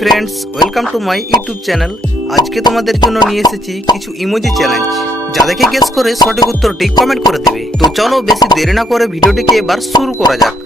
Friends welcome to my YouTube channel আজকে তোমাদের জন্য নিয়ে এসেছি কিছু ইমোজি চ্যালেঞ্জ যা দেখে গেস করে সঠিক উত্তরটি কমেন্ট করে দেবে। তো চলো বেশি দেরি না করে ভিডিওটিকে এবার শুরু করা যাক।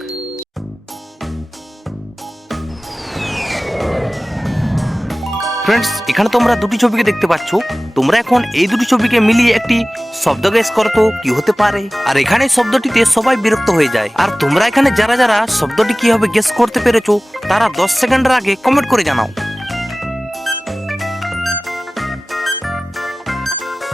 ফ্রেন্ডস এখানে তোমরা দুটি ছবিকে দেখতে পাচ্ছ। তোমরা এখন এই দুটি ছবিকে মিলিয়ে একটি শব্দ গেস করো তো, কি হতে পারে? আর এখানে শব্দটিতে সবাই বিরক্ত হয়ে যায়। আর তোমরা এখানে যারা যারা শব্দটি কীভাবে গেস করতে পেরেছ, তারা দশ সেকেন্ডের আগে কমেন্ট করে জানাও।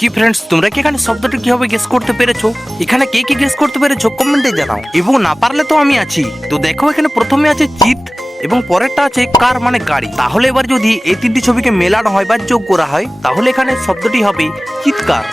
কি ফ্রেন্ডস তোমরা কি এখানে শব্দটি কীভাবে গেস করতে পেরেছ? এখানে কে কি গেস করতে পেরেছ? কমেন্টে জানাও। এবং না পারলে তো আমি আছি। তো দেখো এখানে প্রথমে আছে চিত এবং পরেরটা আছে কার মানে গাড়ি। তাহলে এবার যদি এই তিনটি ছবিকে মেলানো হয় বা যোগ করা হয়, তাহলে এখানে শব্দটি হবে চিৎকার।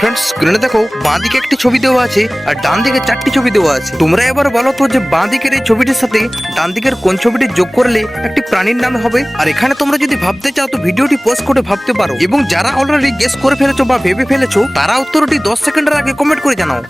ফ্রেন্ডস স্ক্রিনে দেখো বাঁ দিকে একটি ছবি দেওয়া আছে আর ডান দিকে চারটি ছবি দেওয়া আছে। তোমরা এবার বলো তো যে বাঁ দিকের এই ছবিটির সাথে ডান দিকের কোন ছবিটি যোগ করলে একটি প্রাণীর নাম হবে? আর এখানে তোমরা যদি ভাবতে চাও তো ভিডিওটি পোস্ট করে ভাবতে পারো। এবং যারা অলরেডি গেস করে ফেলেছো বা ভেবে ফেলেছো, তারা উত্তরটি দশ সেকেন্ডের আগে কমেন্ট করে জানাও।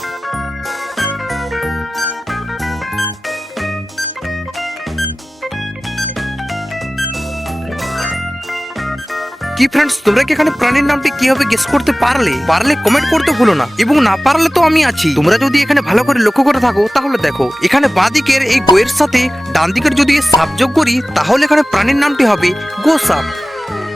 কি ফ্রেন্ডস তোমরা কি এখানে প্রাণীর নামটি কীভাবে গেস করতে পারলে? পারলে কমেন্ট করতে ভুলো না। এবং না পারলে তো আমি আছি। তোমরা যদি এখানে ভালো করে লক্ষ্য করে থাকো, তাহলে দেখো, এখানে বাঁ দিকের এই গোয়ের সাথে ডান দিকের যদি সাপ যোগ করি, তাহলে এখানে প্রাণীর নামটি হবে গো সাপ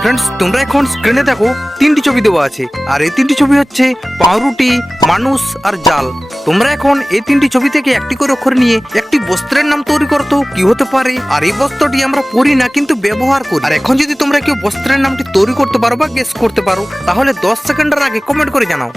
ফ্রেন্ডস তোমরা এখন স্ক্রিনে দেখো, তিনটি ছবি দেওয়া আছে। আর এই তিনটি ছবি হচ্ছে পাউরুটি, মানুষ আর জাল। তোমরা এখন এই তিনটি ছবি থেকে একটি করে অক্ষর নিয়ে একটি বস্ত্রের নাম তৈরি করতো কি হতে পারে? আর এই বস্ত্রটি আমরা পরি না, কিন্তু ব্যবহার করি। আর এখন যদি তোমরা কেউ বস্ত্রের নামটি তৈরি করতে পারো বা গেস করতে পারো, তাহলে দশ সেকেন্ডের আগে কমেন্ট করে জানাও।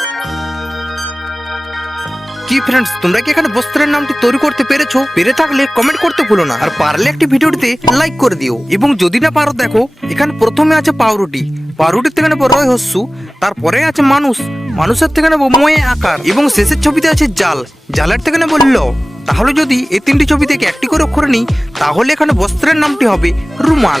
কি ফ্রেন্ডস তোমরা কি এখানে বস্ত্রের নামটি তৈরি করতে পেরেছ? পেরে থাকলে কমেন্ট করতে ভুলো না। আর পারলে একটি ভিডিওটিতে লাইক করে দিও। এবং যদি না পারো, দেখো, এখানে প্রথমে আছে পাউরুটি। পাউরুটির থেকে নেব রয় হস্যু, তারপরে আছে মানুষ। মানুষের থেকে নেব ময়ে আকার। এবং শেষের ছবিতে আছে জাল। জালের থেকে নেব ল। তাহলে যদি এই তিনটি ছবি থেকে একটি করে অক্ষর নিই, তাহলে এখানে বস্ত্রের নামটি হবে রুমাল।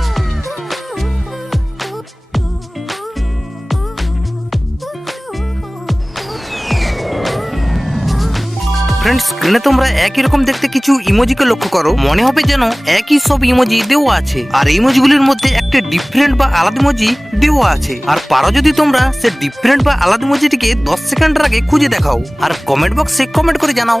ফ্রেন্ডস স্ক্রিনে তোমরা একই রকম দেখতে কিছু ইমোজিকে লক্ষ্য করো। মনে হবে যেন একই সব ইমোজি দেওয়া আছে। আর ইমোজিগুলির মধ্যে একটা ডিফারেন্ট বা আলাদা ইমোজি দেওয়া আছে। আর পারো যদি তোমরা সে ডিফারেন্ট বা আলাদা ইমোজিটিকে দশ সেকেন্ডের আগে খুঁজে দেখাও। আর কমেন্ট বক্সে কমেন্ট করে জানাও।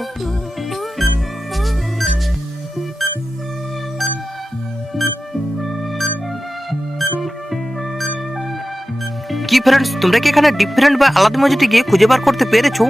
কি ফ্রেন্ডস তোমরা কি এখানে ডিফারেন্ট বা আলাদা ইমোজিটিকে খুঁজে বার করতে পেরেছ?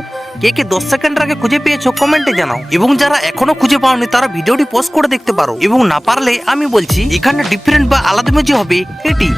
কে কে দশ সেকেন্ডের আগে খুঁজে পেয়েছ কমেন্টে জানাও। এবং যারা এখনও খুঁজে পাওনি, তারা ভিডিওটি পোস্ট করে দেখতে পারো। এবং না পারলে, আমি বলছি, এখানে ডিফারেন্ট বা আলাদা ইমোজি হবে, এটি।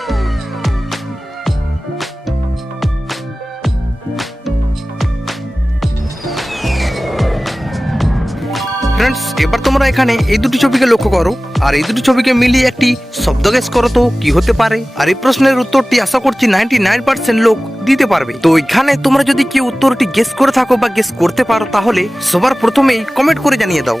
ফ্রেন্ডস এবার তোমরা এখানে এই দুটি ছবিকে লক্ষ্য করো। আর এই দুটি ছবিকে মিলিয়ে একটি শব্দ গেস করো তো, কি হতে পারে? আর এই প্রশ্নের উত্তরটি আশা করছি নাইনটি নাইন পার্সেন্ট লোক দিতে পারবে। তো এখানে তোমরা যদি কেউ উত্তরটি গেস করে থাকো বা গেস করতে পারো, তাহলে সবার প্রথমেই কমেন্ট করে জানিয়ে দাও।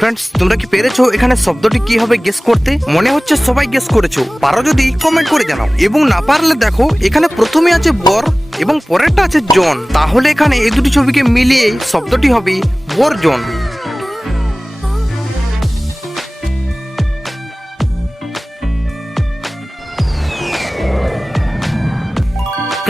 ফ্রেন্ডস তোমরা কি পেরেছ এখানে শব্দটি কি হবে গেস করতে? মনে হচ্ছে সবাই গেস করেছ। পারো যদি কমেন্ট করে জানাও। এবং না পারলে দেখো, এখানে প্রথমে আছে বর এবং পরেরটা আছে জন। তাহলে এখানে এই দুটি ছবিকে মিলিয়ে শব্দটি হবে বর্জন।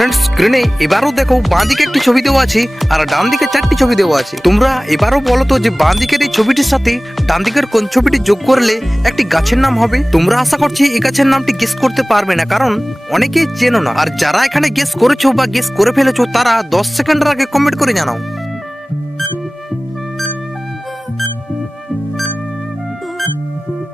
ফ্রেন্ডস স্ক্রিনে এবারও দেখো বাঁ দিকে একটি ছবি দেওয়া আছে আর ডান দিকে চারটি ছবি দেওয়া আছে। তোমরা এবারও বলো তো যে বাঁ দিকের এই ছবিটির সাথে ডান দিকের কোন ছবিটি যোগ করলে একটি গাছের নাম হবে? তোমরা আশা করছি এই গাছের নামটি গেস করতে পারবে না, কারণ অনেকেই চেনো না। আর যারা এখানে গেস করেছ বা গেস করে ফেলেছো, তারা দশ সেকেন্ডের আগে কমেন্ট করে জানাও।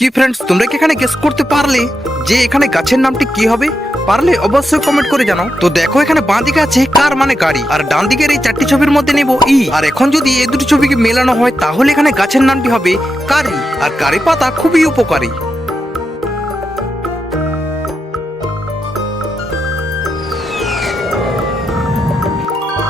কি ফ্রেন্ডস তোমরা কি এখানে গেস করতে পারলে যে এখানে গাছের নামটি কি হবে? পারলে অবশ্যই কমেন্ট করে জানাও। তো দেখো এখানে বাঁ দিকে আছে কার মানে গাড়ি, আর ডান দিকের এই চারটি ছবির মধ্যে নেব ই। আর এখন যদি এই দুটি ছবিকে মেলানো হয়, তাহলে এখানে গাছের নামটি হবে কারি। আর কারি পাতা খুবই উপকারী।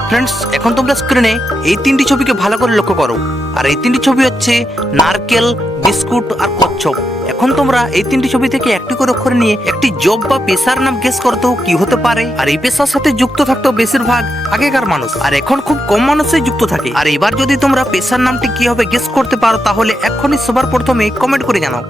ফ্রেন্ডস এখন তোমরা স্ক্রিনে এই তিনটি ছবিকে ভালো করে লক্ষ্য করো। আর এই তিনটি ছবি হচ্ছে নারকেল বিস্কুট আর কচ্ছপ। এখন তোমরা এই তিনটি ছবি থেকে একটি করে অক্ষর নিয়ে একটি জব বা পেশার নাম গেস করতো কি হতে পারে? আর এই পেশার সাথে যুক্ত থাকতো বেশিরভাগ আগেকার মানুষ। আর এখন খুব কম মানুষই যুক্ত থাকে। আর এবার যদি তোমরা পেশার নামটি কি হবে গেস করতে পারো, তাহলে এখনই সবার প্রথমে কমেন্ট করে জানাও।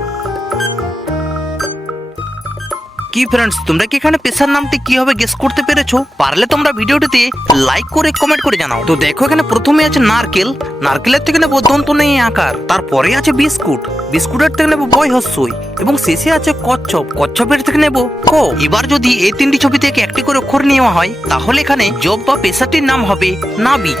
কি ফ্রেন্ডস তোমরা কি এখানে পেশার নামটি কি হবে গেস করতে পেরেছ? পারলে তোমরা ভিডিওটিতে লাইক করে কমেন্ট করে জানাও। তো দেখো, এখানে প্রথমে আছে নারকেল। নারকেলের থেকে নেব দন্ত নেই আকার। তারপরে আছে বিস্কুট। বিস্কুটের থেকে নেব বয় হস্যই এবং শেষে আছে কচ্ছপ। কচ্ছপের থেকে নেব ক। এবার যদি এই তিনটি ছবি থেকে একটি করে অক্ষর নেওয়া হয়, তাহলে এখানে জব বা পেশাটির নাম হবে নাবিক।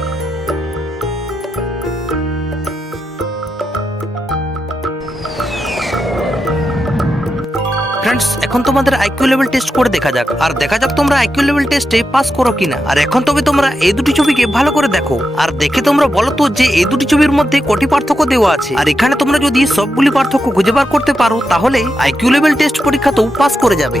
ফ্রেন্ডস এখন তোমাদের আইকিউ লেভেল টেস্ট করে দেখা যাক। আর দেখা যাক তোমরা আইকিউ লেভেল টেস্টে পাস করো কিনা। আর এখন তবে তোমরা এই দুটি ছবিকে ভালো করে দেখো। আর দেখে তোমরা বলো তো যে এই দুটি ছবির মধ্যে কটি পার্থক্য দেওয়া আছে। আর এখানে তোমরা যদি সবগুলি পার্থক্য খুঁজে বার করতে পারো, তাহলে আইকিউ লেভেল টেস্ট পরীক্ষাতেও পাস করে যাবে।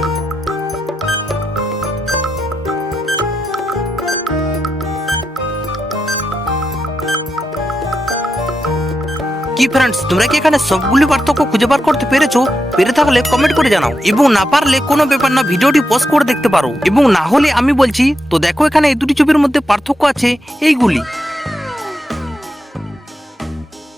কি ফ্রেন্ডস তোমরা কি এখানে সবগুলি পার্থক্য খুঁজে বার করতে পেরেছ? পেরে থাকলে কমেন্ট করে জানাও। এবং না পারলে কোনো ব্যাপার না, ভিডিওটি পোস্ট করে দেখতে পারো। এবং না হলে আমি বলছি, তো দেখো এখানে এই দুটি ছবির মধ্যে পার্থক্য আছে, এইগুলি।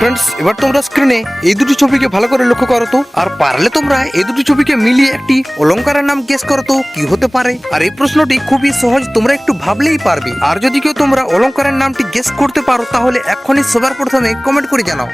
ফ্রেন্ডস এবার তোমরা স্ক্রিনে এই দুটি ছবিকে ভালো করে লক্ষ্য করো তো। আর পারলে তোমরা এই দুটি ছবিকে মিলিয়ে একটি অলংকারের নাম গেস করো তো, কি হতে পারে? আর এই প্রশ্নটি খুবই সহজ, তোমরা একটু ভাবলেই পারবে। আর যদি কেউ তোমরা অলংকারের নামটি গেস করতে পারো, তাহলে এক্ষুনি সবার প্রথমে কমেন্ট করে জানাও।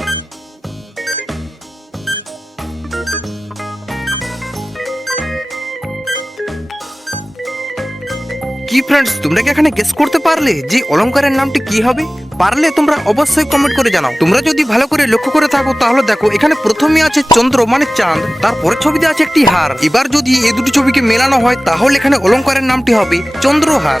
কি ফ্রেন্ডস তোমরা কি এখানে গেস করতে পারলে যে অলংকারের নামটি কি হবে? পারলে তোমরা অবশ্যই কমেন্ট করে জানাও। তোমরা যদি ভালো করে লক্ষ্য করে থাকো, তাহলে দেখো, এখানে প্রথমে আছে চন্দ্র মানে চাঁদ। তারপরে ছবিতে আছে একটি হার। এবার যদি এই দুটি ছবিকে মেলানো হয়, তাহলে এখানে অলঙ্কারের নামটি হবে চন্দ্রহার।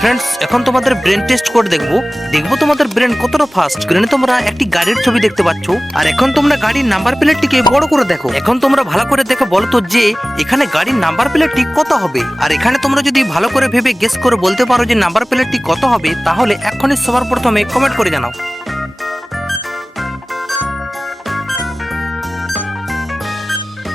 ফ্রেন্ডস এখন তোমাদের ব্রেন টেস্ট করে দেখব। দেখব তোমাদের ব্রেন কতটা ফাস্ট স্ক্রিনে তোমরা একটি গাড়ির ছবি দেখতে পাচ্ছ। আর এখন তোমরা গাড়ির নাম্বার প্লেটটিকে বড় করে দেখো। এখন তোমরা ভালো করে দেখো বলো তো যে, এখানে গাড়ির নাম্বার প্লেটটি কত হবে? আর এখানে তোমরা যদি ভালো করে ভেবে গেস করে বলতে পারো যে নাম্বার প্লেটটি কত হবে, তাহলে এখনই সবার প্রথমে কমেন্ট করে জানাও।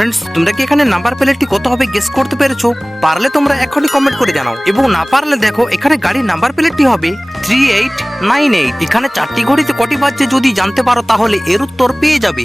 ফ্রেন্ডস তোমরা কি এখানে নাম্বার প্লেটটি কত হবে গেস করতে পেরেছ? পারলে তোমরা এখনই কমেন্ট করে জানাও। এবং না পারলে দেখো, এখানে গাড়ির নাম্বার প্লেটটি হবে? থ্রি এইট নাইন এইট এখানে চারটি ঘড়িতে কটি বাজছে যদি জানতে পারো, তাহলে এর উত্তর পেয়ে যাবে।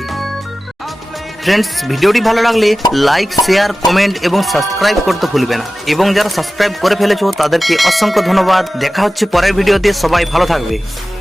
ফ্রেন্ডস ভিডিওটি ভালো লাগলে লাইক শেয়ার কমেন্ট এবং সাবস্ক্রাইব করতে ভুলবে না। এবং যারা সাবস্ক্রাইব করে ফেলেছো, তাদেরকে অসংখ্য ধন্যবাদ। দেখা হচ্ছে পরের ভিডিওতে, সবাই ভালো থাকবে।